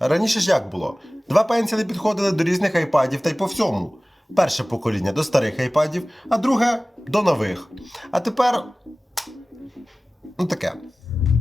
Раніше ж як було? Два пенсіли підходили до різних айпадів та й по всьому. Перше покоління до старих айпадів, а друге до нових. А тепер. Ну таке.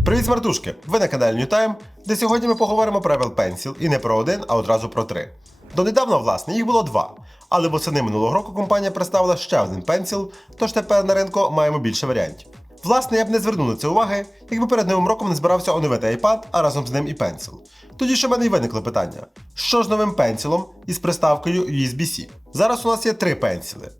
Привіт, смартушки! Ви на каналі Newtime, де сьогодні ми поговоримо про Apple Pencil і не про один, а одразу про три. Донедавна, власне, їх було два. Але восени минулого року компанія представила ще один пенсіл, тож тепер на ринку маємо більше варіантів. Власне, я б не звернув на це уваги, якби перед новим роком не збирався оновити iPad, а разом з ним і Pencil. Тоді ж у мене й виникло питання: що з новим пенсілом із приставкою USB-C? Зараз у нас є три пенсіли.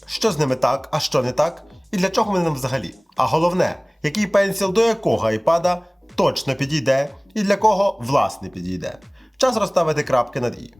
Що з ними так, а що не так, і для чого вони нам взагалі? А головне, який пенсіл до якого iPad точно підійде і для кого власне підійде. Час розставити крапки над і.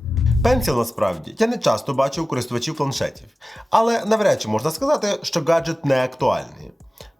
Пенсіл насправді я не часто бачу у користувачів планшетів, але навряд чи можна сказати, що гаджет не актуальний.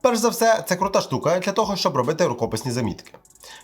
Перш за все, це крута штука для того, щоб робити рукописні замітки.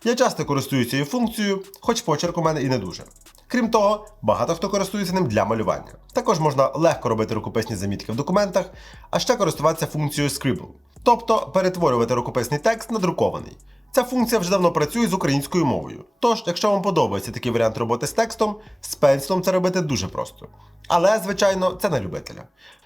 Я часто користуюся цією функцією, хоч почерк у мене і не дуже. Крім того, багато хто користується ним для малювання. Також можна легко робити рукописні замітки в документах, а ще користуватися функцією Scribble, тобто перетворювати рукописний текст на друкований. Ця функція вже давно працює з українською мовою. Тож, якщо вам подобається такий варіант роботи з текстом, з пенслом це робити дуже просто. Але, звичайно, це на любителя.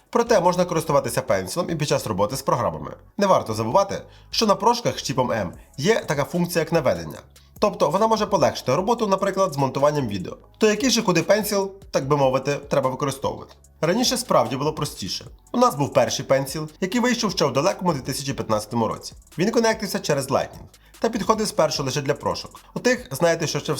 Проте можна користуватися пенсілом і під час роботи з програмами. Не варто забувати, що на прошках з чіпом M є така функція як наведення. Тобто вона може полегшити роботу, наприклад, з монтуванням відео. То який же куди пенсіл, так би мовити, треба використовувати. Раніше справді було простіше. У нас був перший пенсіл, який вийшов ще в далекому 2015 році. Він конектився через Lightning та підходив спершу лише для прошок. У тих, знаєте, що ще в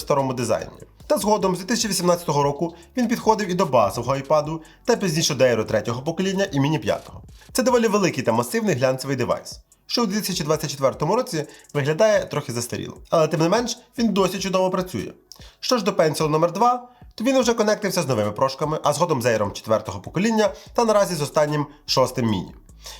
старому дизайні. Та згодом з 2018 року він підходив і до базового iPad, та пізніше до Aero 3 покоління і Mini 5. Це доволі великий та масивний глянцевий девайс що у 2024 році виглядає трохи застаріло. Але тим не менш він досі чудово працює. Що ж до Pencil номер 2 то він вже конектився з новими прошками, а згодом з Air 4-го покоління та наразі з останнім шостим міні.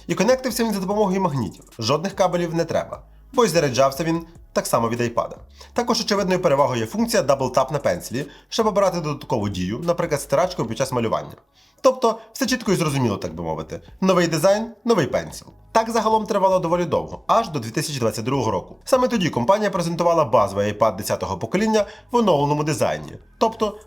І конектився він за допомогою магнітів. Жодних кабелів не треба, бо й заряджався він так само від iPad. Також очевидною перевагою є функція Double Tap на пенсілі, щоб обирати додаткову дію, наприклад, стирачкою під час малювання. Тобто все чітко і зрозуміло, так би мовити. Новий дизайн, новий пенсіл. Так загалом тривало доволі довго, аж до 2022 року. Саме тоді компанія презентувала базовий iPad 10-го покоління в оновленому дизайні, тобто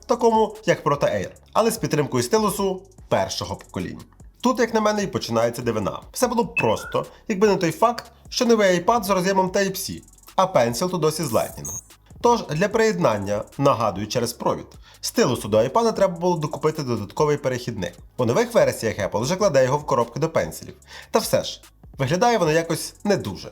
такому, як Proto Air, але з підтримкою стилусу першого покоління. Тут, як на мене, і починається дивина. Все було б просто, якби не той факт, що новий iPad з роз'ємом Type-C, а пенсіл то досі з Lightning. Тож для приєднання, нагадую через провід, стилусу до iPad треба було докупити додатковий перехідник. У нових версіях Apple вже кладе його в коробки до пенсілів. Та все ж, виглядає воно якось не дуже.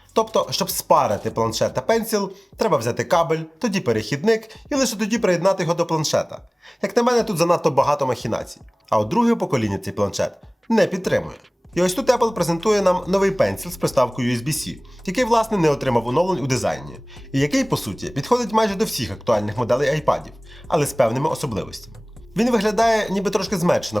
Тобто, щоб спарити планшет та пенсіл, треба взяти кабель, тоді перехідник і лише тоді приєднати його до планшета. Як на мене, тут занадто багато махінацій. А от друге покоління цей планшет не підтримує. І ось тут Apple презентує нам новий пенсіл з приставкою USB-C, який, власне, не отримав оновлень у дизайні, і який, по суті, підходить майже до всіх актуальних моделей iPadів, але з певними особливостями. Він виглядає ніби трошки зменшена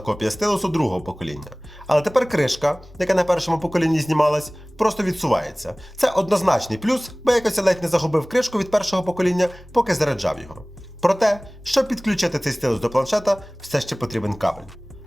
копія стилусу другого покоління. Але тепер кришка, яка на першому поколінні знімалась, просто відсувається. Це однозначний плюс, бо якось ледь не загубив кришку від першого покоління, поки заряджав його. Проте, щоб підключити цей стилус до планшета, все ще потрібен кабель.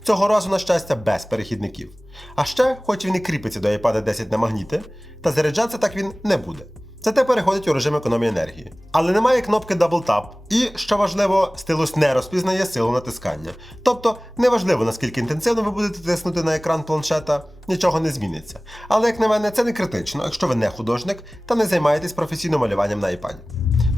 Цього разу, на щастя, без перехідників. А ще, хоч він і кріпиться до iPad 10 на магніти, та заряджатися так він не буде. Зате переходить у режим економії енергії. Але немає кнопки Double Tap, і, що важливо, стилус не розпізнає силу натискання. Тобто, неважливо наскільки інтенсивно ви будете тиснути на екран планшета, нічого не зміниться. Але, як на мене, це не критично, якщо ви не художник та не займаєтесь професійним малюванням на iPad.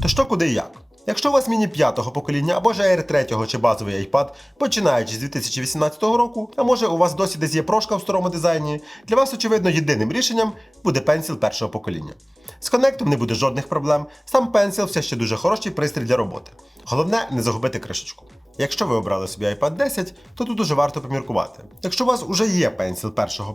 То що куди і як? Якщо у вас міні 5-го покоління або ж Air 3 чи базовий iPad, починаючи з 2018 року, а може у вас досі десь є прошка в старому дизайні, для вас, очевидно, єдиним рішенням буде пенсіл першого покоління. З коннектом не буде жодних проблем, сам пенсіл все ще дуже хороший пристрій для роботи. Головне не загубити кришечку. Якщо ви обрали собі iPad 10, то тут дуже варто поміркувати. Якщо у вас уже є пенсіл першого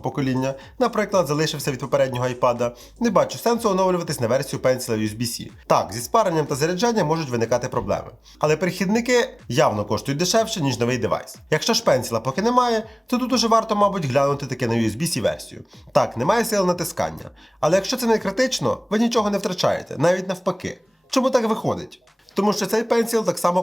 покоління, наприклад, залишився від попереднього iPad, не бачу сенсу оновлюватись на версію пенсіла USB-C. Так, зі спаренням та заряджанням можуть виникати проблеми. Але перехідники явно коштують дешевше, ніж новий девайс. Якщо ж пенсіла поки немає, то тут уже варто, мабуть, глянути таки на USB-C версію. Так, немає сил натискання. Але якщо це не критично, ви нічого не втрачаєте, навіть навпаки. Чому так виходить? Тому що цей пенсіл так само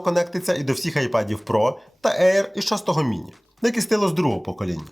конектиться і до всіх iPad Pro та Air і 6 міні, як і стилус другого покоління.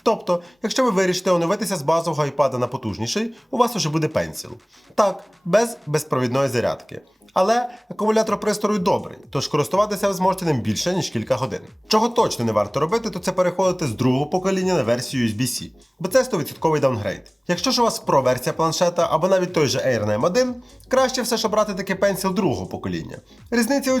Тобто, якщо ви вирішите оновитися з базового iPad на потужніший, у вас уже буде пенсіл. Так, без безпровідної зарядки. Але акумулятор пристрою добрий, тож користуватися ви зможете ним більше, ніж кілька годин. Чого точно не варто робити, то це переходити з другого покоління на версію USB-C, бо це 100% даунгрейд. Якщо ж у вас Pro версія планшета або навіть той же Air m 1, краще все ж обрати таки пенсіл другого покоління. Різниця у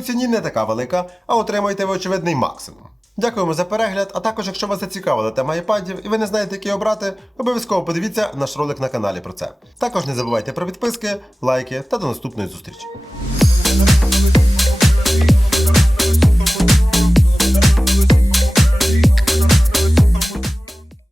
ціні не така велика, а отримаєте ви очевидний максимум. Дякуємо за перегляд, а також, якщо вас зацікавила тема айпадів і ви не знаєте, який обрати, обов'язково подивіться наш ролик на каналі про це. Також не забувайте про підписки, лайки та до наступної зустрічі.